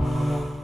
Oh.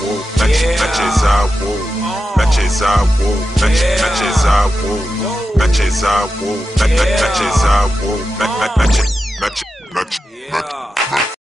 Woo, matches, matches I woo, uh. matches I woo, matches, matches I woo, matches I woo, matches I woo, matches, matches.